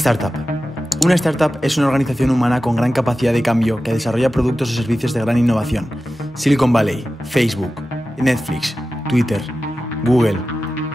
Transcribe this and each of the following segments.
startup. Una startup es una organización humana con gran capacidad de cambio que desarrolla productos o servicios de gran innovación. Silicon Valley, Facebook, Netflix, Twitter, Google,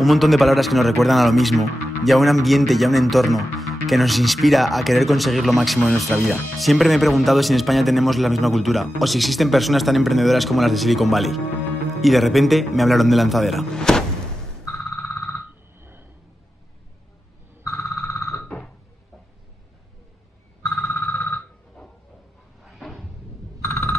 un montón de palabras que nos recuerdan a lo mismo, y a un ambiente y a un entorno que nos inspira a querer conseguir lo máximo en nuestra vida. Siempre me he preguntado si en España tenemos la misma cultura o si existen personas tan emprendedoras como las de Silicon Valley. Y de repente me hablaron de lanzadera.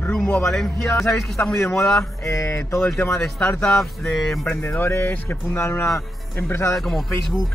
Rumbo a Valencia. Sabéis que está muy de moda eh, todo el tema de startups, de emprendedores que fundan una empresa como Facebook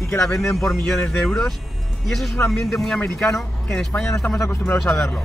y que la venden por millones de euros. Y ese es un ambiente muy americano que en España no estamos acostumbrados a verlo.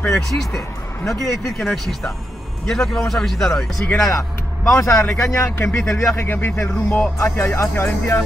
Pero existe, no quiere decir que no exista. Y es lo que vamos a visitar hoy. Así que nada, vamos a darle caña, que empiece el viaje, que empiece el rumbo hacia, hacia Valencia.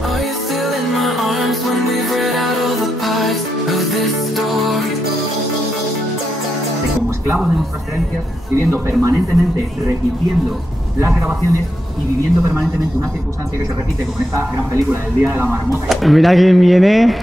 Esclavos de nuestras creencias, viviendo permanentemente, repitiendo las grabaciones y viviendo permanentemente una circunstancia que se repite como en esta gran película del Día de la Marmota. Mira quién viene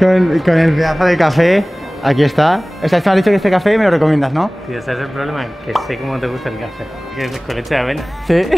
con, con el pedazo de café. Aquí está. O sea, me has dicho que este café me lo recomiendas, ¿no? Tío, ese es el problema, que sé cómo te gusta el café. Que es con leche de avena. Sí.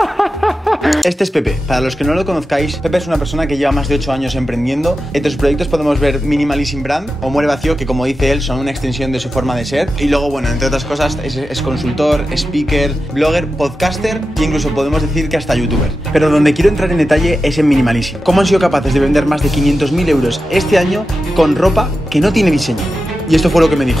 Este es Pepe. Para los que no lo conozcáis, Pepe es una persona que lleva más de 8 años emprendiendo. Entre sus proyectos podemos ver Minimalism Brand o Muere Vacío, que como dice él, son una extensión de su forma de ser. Y luego, bueno, entre otras cosas, es, es consultor, speaker, blogger, podcaster e incluso podemos decir que hasta youtuber. Pero donde quiero entrar en detalle es en Minimalism. ¿Cómo han sido capaces de vender más de 500.000 euros este año con ropa que no tiene diseño? Y esto fue lo que me dijo.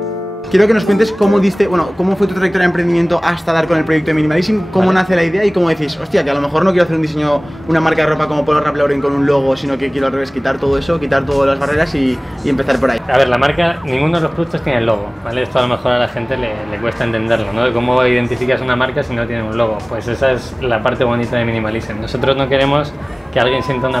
Quiero que nos cuentes cómo diste, bueno, cómo fue tu trayectoria de emprendimiento hasta dar con el proyecto de Minimalism, cómo Vale. nace la idea y cómo decís, hostia, que a lo mejor no quiero hacer un diseño, una marca de ropa como Polo Ralph Lauren con un logo, sino que quiero al revés quitar todo eso, quitar todas las barreras y, y empezar por ahí. A ver, la marca, ninguno de los productos tiene el logo, ¿vale? Esto a lo mejor a la gente le, le cuesta entenderlo, ¿no? De cómo identificas una marca si no tiene un logo. Pues esa es la parte bonita de Minimalism. Nosotros no queremos que alguien sienta una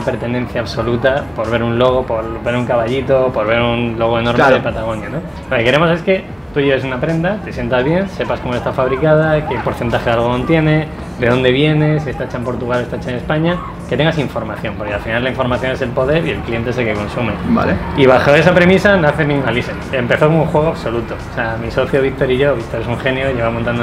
pertenencia absoluta por ver un logo, por ver un caballito, por ver un logo enorme Claro. de Patagonia, ¿no? Lo que queremos es que tú lleves una prenda, te sientas bien, sepas cómo está fabricada, qué porcentaje de algodón tiene, de dónde viene, si está hecha en Portugal está hecha en España, que tengas información, porque al final la información es el poder y el cliente es el que consume. Vale. Y bajo esa premisa nace Minimalism. Empezó como un juego absoluto. O sea, mi socio Víctor y yo, Víctor es un genio, lleva montando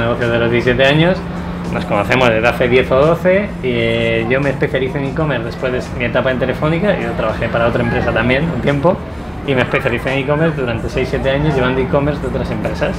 negocios de los 17 años, nos conocemos desde hace 10 o 12 y yo me especialicé en e-commerce después de mi etapa en Telefónica, yo trabajé para otra empresa también un tiempo y me especialicé en e-commerce durante 6-7 años llevando e-commerce de otras empresas.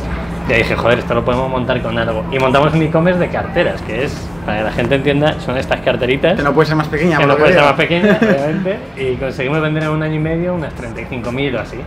Y ahí dije, joder, esto lo podemos montar con algo. Y montamos un e-commerce de carteras, que es, para que la gente entienda, son estas carteritas Que no puede ser más pequeña, que no puede ser más pequeña, obviamente, y conseguimos vender en un año y medio unas 35.000 o así.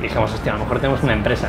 Y dijimos, hostia, a lo mejor tenemos una empresa.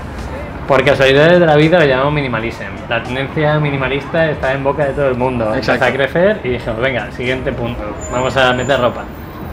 Por casualidades de la vida lo llamamos minimalism. La tendencia minimalista está en boca de todo el mundo. Empezó a crecer y dijimos, venga, siguiente punto. Vamos a meter ropa.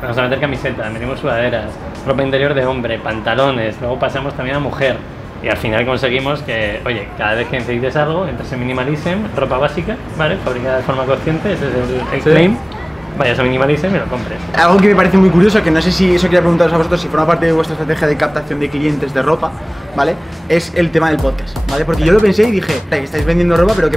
Vamos a meter camisetas, metimos sudaderas, ropa interior de hombre, pantalones, luego pasamos también a mujer. Y al final conseguimos que, oye, cada vez que necesites algo, entras en Minimalism, ropa básica, ¿vale? Fabricada de forma consciente, ese es el, el Sí. Vayas a Minimalism y lo compres. Algo que me parece muy curioso, que no sé si eso quería preguntaros a vosotros, si forma parte de vuestra estrategia de captación de clientes de ropa, ¿vale? Es el tema del podcast, ¿vale? Porque yo lo pensé y dije, "Eh, que estáis vendiendo ropa, pero que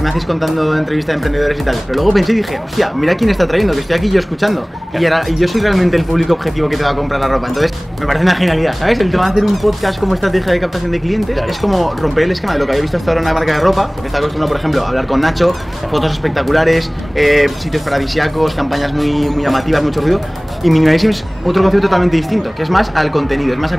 me hacéis contando entrevistas de emprendedores y tal. Pero luego pensé y dije, hostia, mira quién está trayendo, que estoy aquí yo escuchando. Y, era- y yo soy realmente el público objetivo que te va a comprar la ropa. Entonces, me parece una genialidad, ¿sabes? El tema de hacer un podcast como estrategia de captación de clientes Claro. es como romper el esquema de lo que había visto hasta ahora en una marca de ropa, porque está acostumbrado, por ejemplo, a hablar con Nacho, fotos espectaculares, eh, sitios paradisíacos, campañas muy, muy llamativas, mucho ruido. Y Minimalism es otro concepto totalmente distinto, que es más al contenido, es más a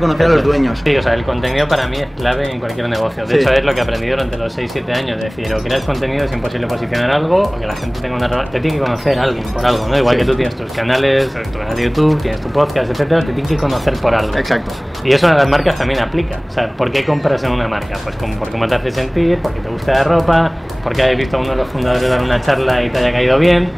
conocer a los dueños. Sí, o sea, el contenido para mí es clave en cualquier negocio. De Sí. hecho, es lo que he aprendido durante los 6-7 años. Es decir, o creas contenido, es imposible posicionar algo, o que la gente tenga una Te tiene que conocer a alguien por algo, ¿no? Igual Sí. que tú tienes tus canales, tu canal de YouTube, tienes tu podcast, etcétera, te tienen que conocer por algo. Exacto. Y eso a las marcas también aplica. O sea, ¿por qué compras en una marca? Pues como, por cómo te hace sentir, porque te gusta la ropa, porque hayas visto a uno de los fundadores dar una charla y te haya caído bien.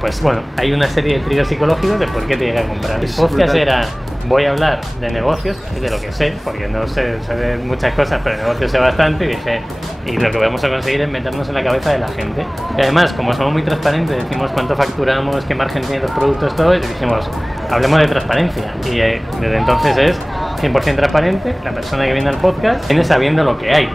Pues bueno, hay una serie de triggers psicológicos de por qué te llega a comprar. El podcast era, voy a hablar de negocios, de lo que sé, porque no sé, muchas cosas, pero negocios sé bastante, y dije, y lo que vamos a conseguir es meternos en la cabeza de la gente. Y además, como somos muy transparentes, decimos cuánto facturamos, qué margen tienen los productos, todo, y dijimos, hablemos de transparencia. Y eh, desde entonces es 100% transparente, la persona que viene al podcast viene sabiendo lo que hay.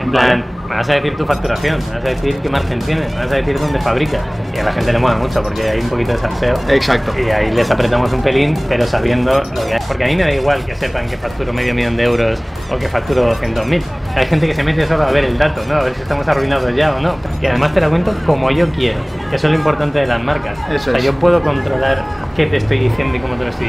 En plan, me vas a decir tu facturación, me vas a decir qué margen tienes, me vas a decir dónde fabricas. Y a la gente le mola mucho porque hay un poquito de salseo. Exacto. Y ahí les apretamos un pelín, pero sabiendo lo que hay. Porque a mí me da igual que sepan que facturo medio millón de euros o que facturo 200.000. Hay gente que se mete solo a ver el dato, ¿no? A ver si estamos arruinados ya o no. Y además te la cuento como yo quiero. Eso es lo importante de las marcas. Eso o sea, es. yo puedo controlar qué te estoy diciendo y cómo te lo estoy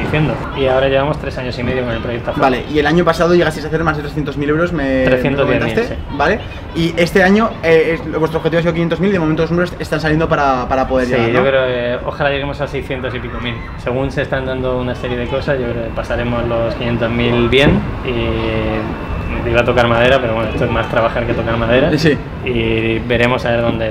diciendo. Y ahora llevamos tres años y medio con el proyecto. Vale, y el año pasado llegasteis a hacer más de 300.000 euros, me, 310.000, me sí. ¿vale? Y este año eh, es- vuestro objetivo ha sido 500.000 y de momento los números están saliendo para, para poder Sí, llegar, ¿no? yo creo que ojalá lleguemos a 600 y pico mil. Según se están dando una serie de cosas, yo creo que pasaremos los 500.000 bien y iba a tocar madera, pero bueno, esto es más trabajar que tocar madera. Sí. Y veremos a ver dónde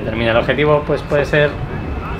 termina. El objetivo pues puede ser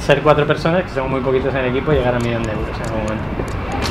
ser cuatro personas, que somos muy poquitos en el equipo, y llegar a un millón de euros en algún momento.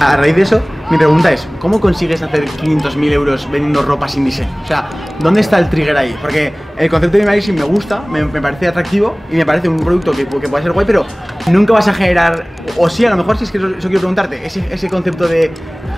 A raíz de eso, mi pregunta es, ¿cómo consigues hacer 500.000 euros vendiendo ropa sin diseño? O sea, ¿dónde está el trigger ahí? Porque el concepto de minimalism me gusta, me, me parece atractivo y me parece un producto que, que puede ser guay, pero nunca vas a generar, o sí, a lo mejor sí es que eso, eso quiero preguntarte, ese, ese concepto de,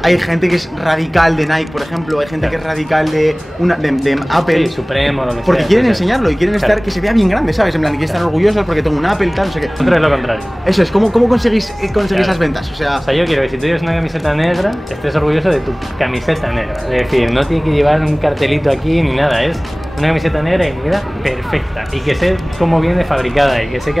hay gente que es radical de Nike, por ejemplo, hay gente que es radical de, una, de, de Apple, Sí, Supremo, lo que porque sea, quieren sea, enseñarlo y quieren claro. estar, que se vea bien grande, ¿sabes? En plan, quieren estar orgullosos porque tengo un Apple, tal, no sé qué. Nosotros es lo contrario. Eso es, ¿cómo, cómo conseguís, eh, conseguir Claro. esas ventas? O sea, O sea, yo quiero que si tú llevas una camiseta negra, estés orgulloso de tu camiseta negra. Es decir, no tiene que llevar un cartelito aquí ni nada, es una camiseta negra y me queda perfecta. Y que sé cómo viene fabricada y que sé que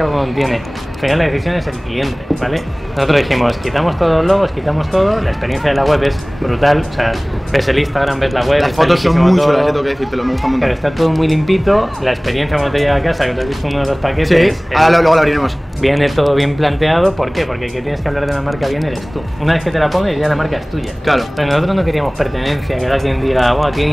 algo contiene. Al final la decisión es el cliente, ¿vale? Nosotros dijimos, quitamos todos los logos, quitamos todo, la experiencia de la web es brutal. O sea, ves el Instagram, ves la web. las fotos son muy chulas, eh, tengo que decírtelo, me gusta montón. Pero está todo muy limpito, la experiencia cuando te llega a casa, que te has visto uno de los paquetes, Sí, ahora lo- luego lo abriremos. viene todo bien planteado. ¿Por qué? Porque el que tienes que hablar de la marca bien eres tú. Una vez que te la pones, ya la marca es tuya. Claro. Entonces nosotros no queríamos pertenencia, que alguien diga, wow, tiene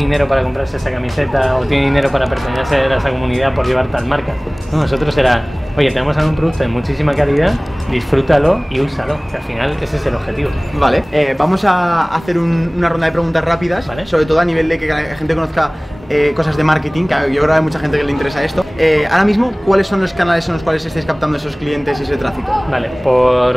dinero para comprarse esa camiseta o tiene dinero para pertenecer a esa comunidad por llevar tal marca. No, nosotros era, oye, te vamos a dar un producto de muchísima calidad, disfrútalo y úsalo. Que al final ese es el objetivo. Vale, eh, vamos a hacer un- una ronda de preguntas rápidas, Vale. sobre todo a nivel de que la gente conozca eh, cosas de marketing, que yo creo que hay mucha gente que le interesa esto. Eh, ahora mismo, ¿cuáles son los canales en los cuales estáis captando esos clientes y ese tráfico? Vale, por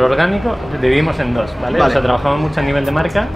orgánico dividimos en dos, ¿vale? Vale. O sea, trabajamos mucho a nivel de marca,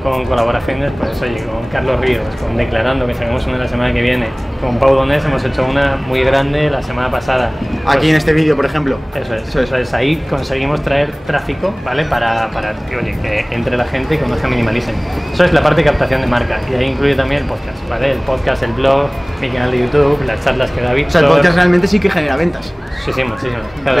con colaboraciones, pues oye, con Carlos Ríos, con Declarando, que sacamos una la semana que viene, con Pau Donés hemos hecho una muy grande la semana pasada. Aquí Pues, en este vídeo, por ejemplo. Eso es. Eso es. Entonces ahí conseguimos traer tráfico, ¿vale? Para, para que, oye, que entre la gente y conozca Minimalism. Eso es la parte de captación de marca. Y ahí incluye también el podcast, ¿vale? El podcast, el blog, mi canal de YouTube, las charlas que da O Víctor. sea, el podcast realmente sí que genera ventas. Sí, sí, muchísimo. Claro,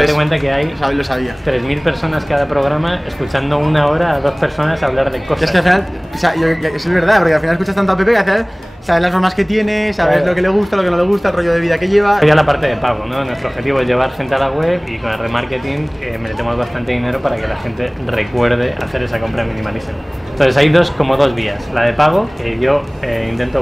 date cuenta que hay Lo sabía, lo sabía. 3.000 personas cada programa escuchando una hora a dos personas hablar de cosas. es que al final, o sea, yo- eso es verdad, porque al final escuchas tanto a Pepe que sabes las normas que tiene, sabes Claro. lo que le gusta, lo que no le gusta, el rollo de vida que lleva. Ya la parte de pago, ¿no? Nuestro objetivo es llevar gente a la web y con el remarketing eh, metemos bastante dinero para que la gente recuerde hacer esa compra en Minimalism. Entonces hay dos, como dos vías. La de pago, que yo eh, intento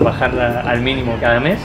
bajarla al mínimo cada mes,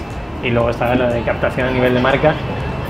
y luego está la de captación a nivel de marca,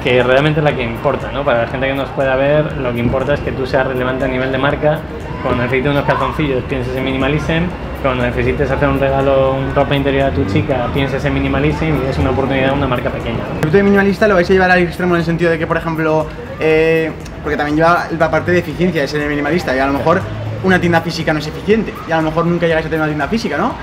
que realmente es la que importa, ¿no? Para la gente que nos pueda ver, lo que importa es que tú seas relevante a nivel de marca. Cuando necesites unos calzoncillos, pienses en Minimalism. Cuando necesites hacer un regalo, un ropa interior a tu chica, pienses en Minimalism y es una oportunidad, una marca pequeña. El producto de minimalista lo vais a llevar al extremo en el sentido de que, por ejemplo, eh, porque también lleva la parte de eficiencia de ser minimalista y a lo mejor una tienda física no es eficiente y a lo mejor nunca llegáis a tener una tienda física, ¿no?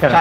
Claro.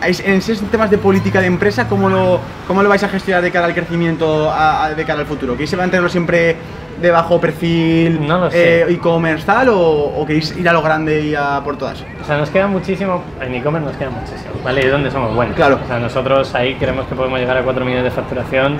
O sea, en esos temas de política de empresa, ¿cómo lo, cómo lo vais a gestionar de cara al crecimiento, a- a- de cara al futuro? ¿Queréis mantenerlo siempre de bajo perfil, No eh, e-commerce tal, o, o queréis ir a lo grande y a por todas? O sea, nos queda muchísimo, en e-commerce nos queda muchísimo, ¿vale? Y es donde somos buenos. Claro. O sea, nosotros ahí creemos que podemos llegar a 4 millones de facturación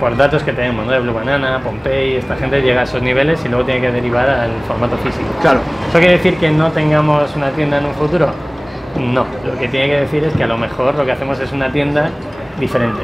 por datos que tenemos, ¿no? De Blue Banana, Pompey, esta gente llega a esos niveles y luego tiene que derivar al formato físico. Claro. ¿Eso quiere decir que no tengamos una tienda en un futuro? No, lo que tiene que decir es que a lo mejor lo que hacemos es una tienda diferente.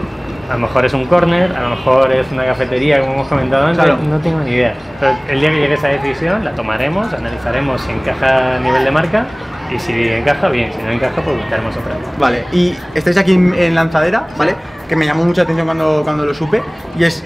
A lo mejor es un corner, a lo mejor es una cafetería, como hemos comentado antes, Claro. no tengo ni idea. Pero el día que llegue esa decisión, la tomaremos, analizaremos si encaja a nivel de marca y si encaja, bien, si no encaja, pues buscaremos otra. Vale, y estáis aquí en, Lanzadera, ¿vale? Que me llamó mucha atención cuando, cuando lo supe. Y es,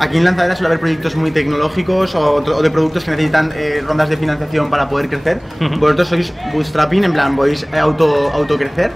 aquí en Lanzadera suele haber proyectos muy tecnológicos o, o de productos que necesitan eh, rondas de financiación para poder crecer. Ujú. Vosotros sois bootstrapping, en plan, podéis eh, auto, autocrecer.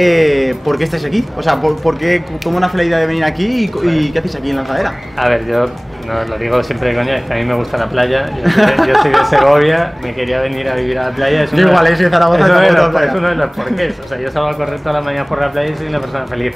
Eh, ¿Por qué estáis aquí? O sea, ¿por, por qué, ¿cómo nace la idea de venir aquí y, y qué hacéis aquí en Lanzadera? A ver, yo no lo digo siempre de coña, es que a mí me gusta la playa. Yo, soy- yo soy de Segovia, me quería venir a vivir a la playa. Es Yo igual, eh, soy de Zaragoza, es uno de los- es uno de los porqués. O sea, yo salgo a correr todas las mañanas por la playa y soy una persona feliz.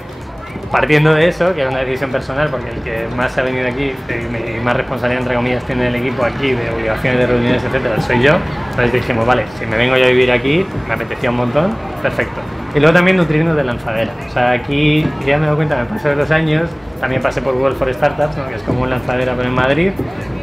Partiendo de eso, que es una decisión personal, porque el que más ha venido aquí eh, y más responsabilidad, entre comillas, tiene el equipo aquí, de obligaciones, de reuniones, etcétera, soy yo. Entonces dijimos, vale, si me vengo yo a vivir aquí, me apetecía un montón, perfecto. Y luego también nutrirnos de lanzadera. O sea, aquí ya me he dado cuenta, pasé de los años, también pasé por Google for Startups, ¿no? que es como un lanzadera pero en Madrid,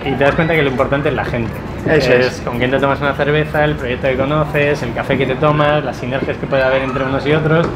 y te das cuenta que lo importante es la gente. Eso es. con quién te tomas una cerveza, el proyecto que conoces, el café que te tomas, las sinergias que puede haber entre unos y otros.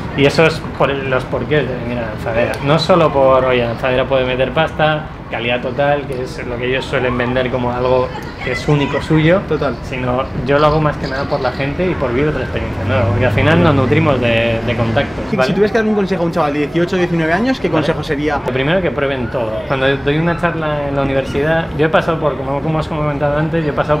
Y eso es por el- los porqués de venir a lanzadera. No solo por, oye, lanzadera puede meter pasta, calidad total, que es lo que ellos suelen vender como algo que es único suyo, Total. sino yo lo hago más que nada por la gente y por vivir otra experiencia nueva. Porque al final nos nutrimos de, de contactos. Si- ¿vale? Si tuvieras que dar un consejo a un chaval de 18 o 19 años, ¿qué consejo sería? Lo primero que prueben todo. Cuando doy una charla en la universidad, yo he pasado por, como, como os he comentado antes, yo he pasado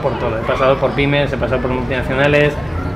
por todo. He pasado por pymes, he pasado por multinacionales,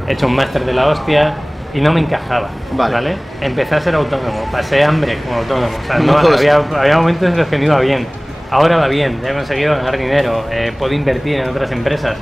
he hecho un máster de la hostia y no me encajaba. Vale. Empecé a ser autónomo, pasé hambre como autónomo. O sea, no, había, había momentos en los que no iba bien. Ahora va bien, he conseguido ganar dinero, eh, puedo invertir en otras empresas,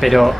pero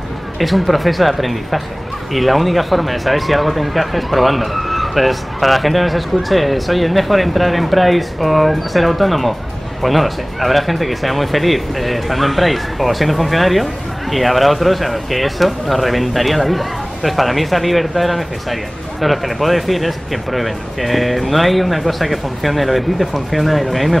es un proceso de aprendizaje y la única forma de saber si algo te encaja es probándolo. Entonces, para la gente que nos escuche, es, oye, ¿es mejor entrar en Price o ser autónomo? Pues no lo sé. Habrá gente que sea muy feliz eh, estando en Price o siendo funcionario y habrá otros a los que eso nos reventaría la vida. Entonces, para mí esa libertad era necesaria. Entonces, lo que le puedo decir es que prueben, que no hay una cosa que funcione, lo que a ti te funciona y lo que a mí me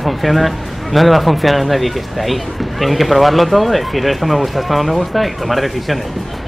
funciona, no le va a funcionar a nadie que esté ahí. Tienen que probarlo todo, decir esto me gusta, esto no me gusta y tomar decisiones.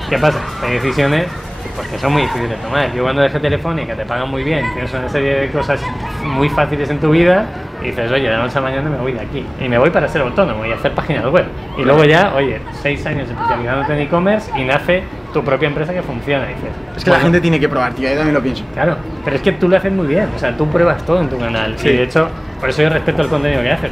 ¿Qué pasa? Hay decisiones pues que son muy difíciles de tomar. Yo cuando dejé Telefónica te pagan muy bien, tienes una serie de cosas muy fáciles en tu vida y dices, oye, de la noche a la mañana me voy de aquí. Y me voy para ser autónomo y hacer páginas web. Y luego ya, oye, seis años especializándote en e-commerce y nace tu propia empresa que funciona. Dices, Es que la bueno, gente tiene que probar, tío, yo también lo pienso. Claro, pero es que tú lo haces muy bien, o sea, tú pruebas todo en tu canal. Sí. Y de hecho, por eso yo respeto el contenido que haces,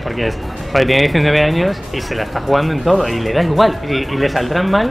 porque es, porque tiene 19 años y se la está jugando en todo y le da igual. Y, y le saldrán mal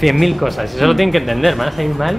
100.000 cosas. Eso lo tienen que entender, van a salir mal,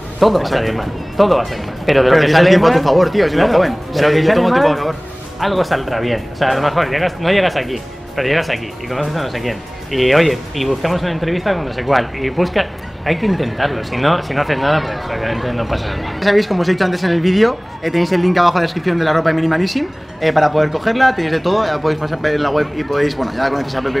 todo va a salir mal. Todo va a salir mal. Pero de lo Pero que el sale tiempo a tu favor, tío, siendo joven. de O lo sea, que yo tomo tiempo a favor. algo saldrá bien. O sea, a lo mejor llegas, no llegas aquí, pero llegas aquí y conoces a no sé quién. Y oye, y buscamos una entrevista con no sé cuál. Y busca, hay que intentarlo. Si no, si no haces nada, pues obviamente no pasa nada. Ya sabéis, como os he dicho antes en el vídeo, eh, tenéis el link abajo en la descripción de la ropa de Minimalism eh, para poder cogerla, tenéis de todo, ya podéis pasar en la web y podéis, bueno, ya conocéis a Pepe,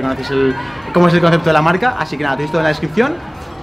conocéis el, cómo es el concepto de la marca, así que nada, tenéis todo en la descripción.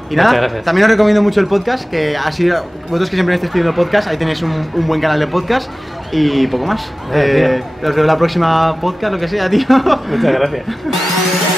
Y Muchas nada, gracias. también os recomiendo mucho el podcast, que así, vosotros que siempre estáis pidiendo podcast, ahí tenéis un, un buen canal de podcast y poco más. Nada, Eh, os veo en la próxima podcast, lo que sea, tío. Muchas gracias.